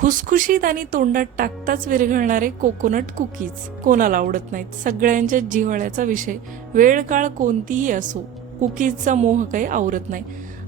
खुसखुशीत आणि तोंडात टाकताच विरघळणारे कोकोनट कुकीज कोणाला आवडत नाहीत? सगळ्यांच्या जिव्हाळ्याचा विषय वेळ काळ कोणतीही असो कुकीजचा मोह काही आवरत नाही.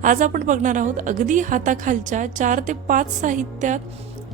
आज आपण बघणार आहोत अगदी हाताखालच्या चार ते पाच साहित्यात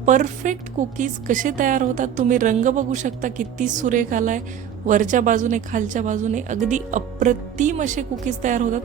परफेक्ट कुकीज कसे तयार होतात? तुम्ही रंग बघू शकता किती सुरेख आलाय. वरच्या बाजूने खालच्या बाजूने अगदी अप्रतिम असे कुकीज तयार होतात.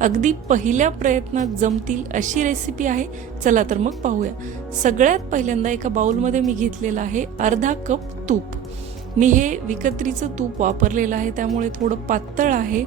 अगदी पहिल्या प्रयत्नात जमतील अशी रेसिपी आहे. चला तर मग पाहूया. सगळ्यात पहिल्यांदा एका बाउलमध्ये मी घेतलेलं आहे अर्धा कप तूप. मी हे विकत्रीचं तूप वापरलेलं आहे त्यामुळे थोडं पातळ आहे.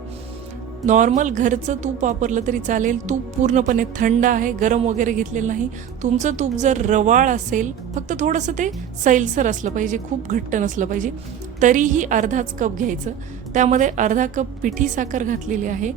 नॉर्मल घरचं तूप वापरलं तरी चालेल. तूप पूर्णपणे थंड आहे गरम वगैरे घेतलेलं नाही. तुमचं तूप जर रवाळ असेल फक्त थोडंसं ते सैलसर असलं पाहिजे खूप घट्ट नसलं पाहिजे तरीही अर्धाच कप घ्यायचं. त्यामध्ये अर्धा कप पिठी साखर घातलेली आहे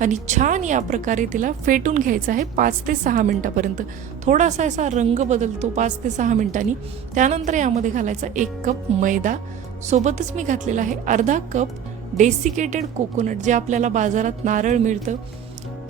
आणि छान या प्रकारे तिला फेटून घ्यायचं आहे पाच ते सहा मिनटापर्यंत. थोडासा असा रंग बदलतो पाच ते सहा मिनिटांनी. त्यानंतर यामध्ये घालायचा एक कप मैदा. सोबतच मी घातलेला आहे अर्धा कप डेसिकेटेड कोकोनट जे आपल्याला बाजारात नारळ मिळतं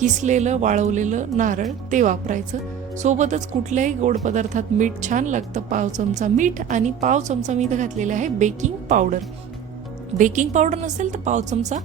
किसलेलं वाळवलेलं नारळ ते वापरायचं. सोबतच कुठल्याही गोड पदार्थात मीठ छान लागतं. पाव चमचा मीठ आणि पाव चमचा मी इथं घातलेले आहे बेकिंग पावडर. बेकिंग पावडर नसेल तर पाव चमचा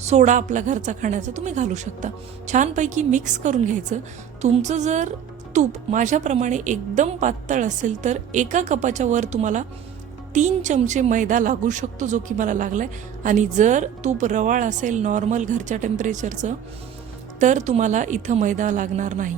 सोडा आपला घरचा खाण्याचा तुम्ही घालू शकता. छानपैकी मिक्स करून घ्यायचं. तुमचं जर तूप माझ्याप्रमाणे एकदम पातळ असेल तर एका कपाच्या वर तुम्हाला तीन चमचे मैदा लागू शकतो जो की मला लागलाय. आणि जर तूप रवाळ असेल नॉर्मल घरच्या टेम्परेचरचं तर तुम्हाला इथं मैदा लागणार नाही.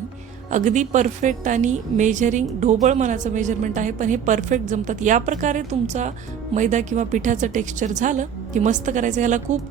अगदी परफेक्ट आणि मेजरिंग ढोबळ मनाचं मेजरमेंट आहे पण हे परफेक्ट जमतात. या प्रकारे तुमचा मैदा किंवा पिठाचं टेक्स्चर झालं की मस्त करायचं ह्याला खूप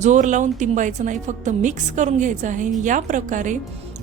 जोर लावून तिंबायचं नाही फक्त मिक्स करून घ्यायचं आहे. आणि या प्रकारे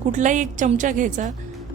कुठलाही एक चमचा घ्यायचा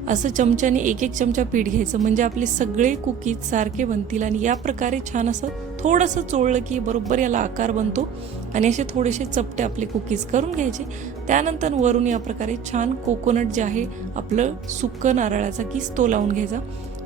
असं चमच्याने एक एक चमचा पीठ घ्यायचं. म्हणजे आपले सगळे कुकीज सारखे बनतील आणि या प्रकारे छान असं थोडंसं चोळलं की बरोबर याला आकार बनतो आणि असे थोडेसे चपटे आपले कुकीज करून घ्यायचे. त्यानंतर वरून या प्रकारे छान कोकोनट जे आहे आपलं सुक्कं नारळाचा किस तो लावून घ्यायचा.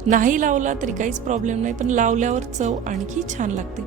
नाही लावला तरी काहीच प्रॉब्लेम नाही पण लावल्यावर चव आणखी छान लागते.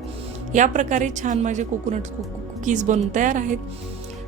या प्रकारे छान माझे कोकोनट कुकीज बनून तयार आहेत.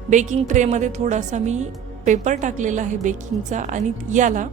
बेकिंग ट्रेमध्ये थोडासा मी पेपर टाकलेला आहे बेकिंगचा आणि याला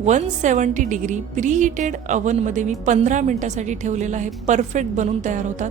वन सेवन्टी डिग्री प्रीहिटेड अवनमध्ये मी पंधरा मिनटासाठी ठेवलेलं आहे. परफेक्ट बनून तयार होतात.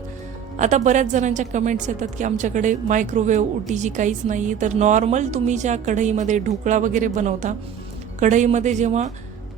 आता बऱ्याच जणांच्या कमेंट्स येतात की आमच्याकडे मायक्रोवेव्ह ओटीजी काहीच नाही तर नॉर्मल तुम्ही ज्या कढईमध्ये ढोकळा वगैरे बनवता कढईमध्ये जेव्हा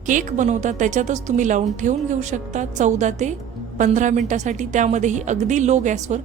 केक बनवता त्याच्यातच तुम्ही लावून ठेवून घेऊ शकता. चौदा ते पंधरा मिनटासाठी त्यामध्येही अगदी लो गॅसवर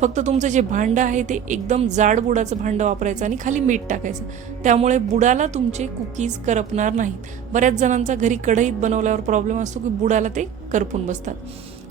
फक्त तुमचं जे भांडं आहे ते एकदम जाड बुडाचं भांडं वापरायचं आणि खाली मीठ टाकायचं. त्यामुळे बुडाला तुमचे कुकीज करपणार नाहीत. बऱ्याच जणांचा घरी कढईत बनवल्यावर प्रॉब्लेम असतो की बुडाला ते करपून बसतात.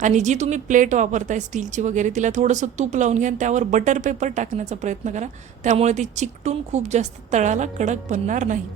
आणि जी तुम्ही प्लेट वापरताय स्टीलची वगैरे तिला थोडंसं तूप लावून घ्या आणि त्यावर बटर पेपर टाकण्याचा प्रयत्न करा. त्यामुळे ती चिकटून खूप जास्त तळाला कडक बनणार नाही.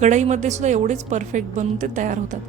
कढईमध्ये सुद्धा एवढेच परफेक्ट बनून ते तयार होतात.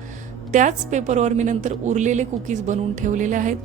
त्याच पेपरवर मी नंतर उरलेले कुकीज बनवून ठेवलेले आहेत.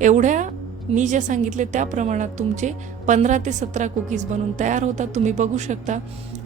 एवढ्या मी जे सांगितले त्या प्रमाणात तुमचे पंधरा ते सतरा कुकीज बनून तयार होतात. तुम्ही बघू शकता.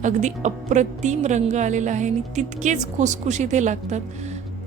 अगदी अप्रतिम रंग आलेला आहे आणि तितकेच खुसखुशीत हे लागतात.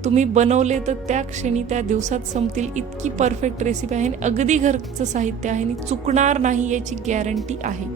तुम्ही बनवले तर त्या क्षणी त्या दिवसात संपतील इतकी परफेक्ट रेसिपी आहे आणि अगदी घरचं साहित्य आहे आणि चुकणार नाही याची गॅरंटी आहे.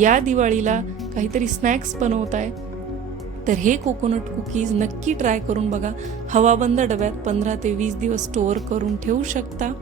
या दिवाळीला काहीतरी स्नॅक्स बनवत आहे तर हे कोकोनट कुकीज नक्की ट्राय करून बघा. हवाबंद डब्यात पंधरा ते वीस दिवस स्टोअर करून ठेवू शकता.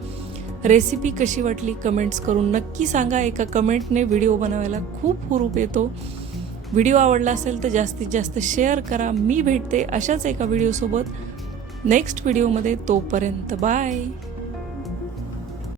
रेसिपी कशी वाटली कमेंट्स करून नक्की सांगा. एका कमेंटने व्हिडिओ बनवायला खूप हुरूप येतो. व्हिडिओ आवडला असेल तर जास्तीत जास्त शेअर करा. मी भेटते अशाच एका व्हिडिओसोबत नेक्स्ट व्हिडिओमध्ये तोपर्यंत बाय